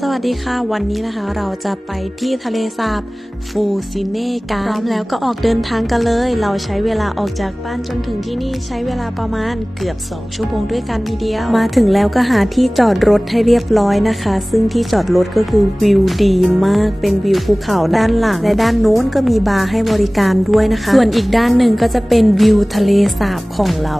สวัสดีค่ะ วันนี้นะคะเราจะไปที่ทะเลสาบฟูซิเน่กันพร้อมแล้วก็ออกเดินทางกันเลย เราใช้เวลาออกจากบ้านจนถึงที่นี่ใช้เวลาประมาณเกือบ 2 ชั่วโมงด้วยกันทีเดียว มาถึงแล้วก็หาที่จอดรถให้เรียบร้อยนะคะ ซึ่งที่จอดรถก็คือวิวดีมากเป็นวิวภูเขาด้านหลัง และด้านโน้นก็มีบาร์ให้บริการด้วยนะคะ ส่วนอีกด้านหนึ่งก็จะเป็นวิวทะเลสาบของเรา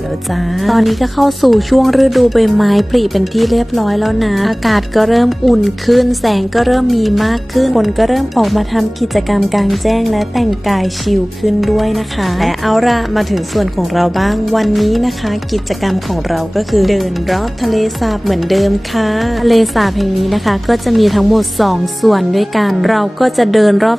แล้วจ้าตอนนี้ก็เข้าสู่ช่วงฤดูใบไม้ผลิเป็นที่เรียบร้อยแล้วนะอากาศก็เริ่มอุ่นขึ้น แสงก็เริ่มมีมากขึ้น คนก็เริ่มออกมาทำกิจกรรมกลางแจ้ง และแต่งกายชิลขึ้นด้วยนะคะ และเอาละมาถึงส่วนของเราบ้างวันนี้นะคะ กิจกรรมของเราก็คือเดินรอบทะเลสาบเหมือนเดิมค่ะทะเลสาบแห่งนี้นะคะ ก็จะมีทั้งหมด 2 ส่วนด้วยกัน เราก็จะเดินรอบ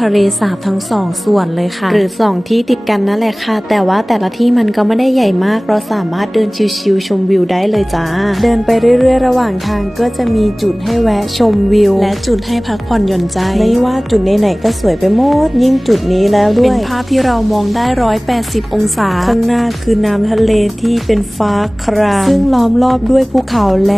ทะเลสาบทั้ง 2 ส่วนเลยค่ะ หรือ 2 ที่ติดกันนั่นแหละค่ะ แต่ว่าแต่ละที่มันก็ไม่ได้ใหญ่มาก เราสามารถเดินชิลๆชมวิวได้เลยจ้า เดินไปเรื่อยๆ ระหว่างทางก็จะมีจุดให้แวะชมวิว และจุดให้พักผ่อนหย่อนใจ ไม่ว่าจุดไหนๆก็สวยไปหมด ยิ่งจุดนี้แล้วด้วย เป็นภาพที่เรามองได้ 180 องศา ข้างหน้าคือน้ำทะเลที่เป็นฟ้าครามซึ่งล้อมรอบด้วยภูเขาแล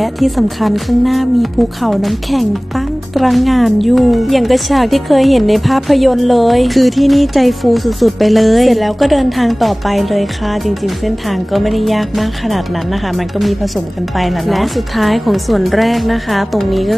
ะที่สำคัญข้างหน้ามีภูเขาน้ำแข็งตั้งตระหง่านอยู่ อย่างกระฉากที่เคยเห็นในภาพยนตร์เลย คือที่นี่ใจฟูสุดๆไปเลย เสร็จแล้วก็เดินทางต่อไปเลยค่ะ จริง ๆ เส้นทางก็ไม่ได้ยากมากขนาดนั้นนะคะ มันก็มีผสมกันไปแหละเนาะและสุดท้ายของส่วนแรกนะคะ ตรงนี้ก็